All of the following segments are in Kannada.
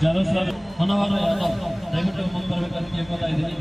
ಜಾಧವ್ ಸರ್ ಮನೋಹರ ಯಾದವ್ ದಯವಿಟ್ಟು ಮುಂದೆ ಬರಬೇಕಂತ ಕೇಳ್ಕೊತಾ ಇದ್ದೀನಿ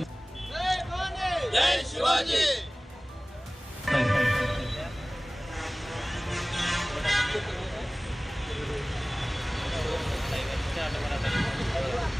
ಜೈ ಶಿವಾಜಿ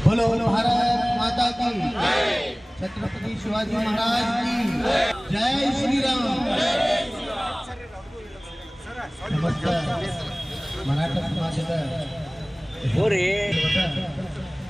बोलो बोलो भारत माता की छत्रपति शिवाजी महाराज की जय श्री राम ಸಮಸ್ತ ಮರಾಠ ಸಮಾಜದ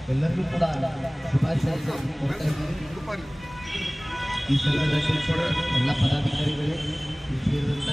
ಎಲ್ಲರಿಗೂ ಕೂಡ ಈ ಸಂಘದ ಶಿಕ್ಷಕರು ಎಲ್ಲ ಪದಾಧಿಕಾರಿಗಳು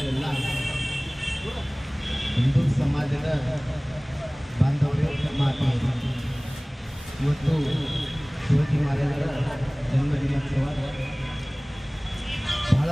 ಎಲ್ಲ ಹಿಂದೂ ಸಮಾಜದ ಬಾಂಧವರೇ ಆತ್ಮೀಯರು. ಇವತ್ತು ಶಿವಾಜಿ ಮಹಾರಾಜರ ಜನ್ಮ ದಿನೋತ್ಸವ ಬಹಳ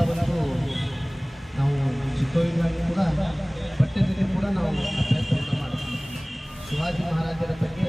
ನಾವು ಚಿಕ್ಕವರಿಗಾಗಿ ಕೂಡ ಕೂಡ ಶಿವಾಜಿ ಮಹಾರಾಜರ ಬಗ್ಗೆ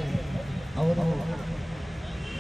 ಅವರು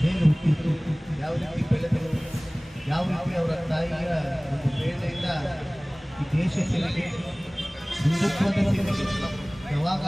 ಹೇಗೆ ಹುಟ್ಟಿದ್ರು? ಯಾವ ರೀತಿ ಬೆಳೆದರು? ಯಾವ ರೀತಿ ಅವರ ತಾಯಿಯ ಒಂದು ಪ್ರೇರಣೆಯಿಂದ ಈ ದೇಶ ಸೇವೆಗೆ ಹಿಂದುತ್ವದ ಸೇವೆಗೆ ಯಾವಾಗ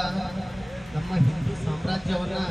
ನಮ್ಮ ಹಿಂದೂ ಸಾಮ್ರಾಜ್ಯವನ್ನು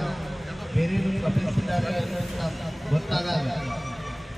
ಬೇರೆಯವರು ಪ್ರಕಟಿಸಿದ್ದಾರೆ ಅಂತ ಗೊತ್ತಾದಾಗ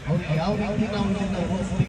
ಅವ್ರು ಯಾವ ರೀತಿ ನಾವು ಇದನ್ನು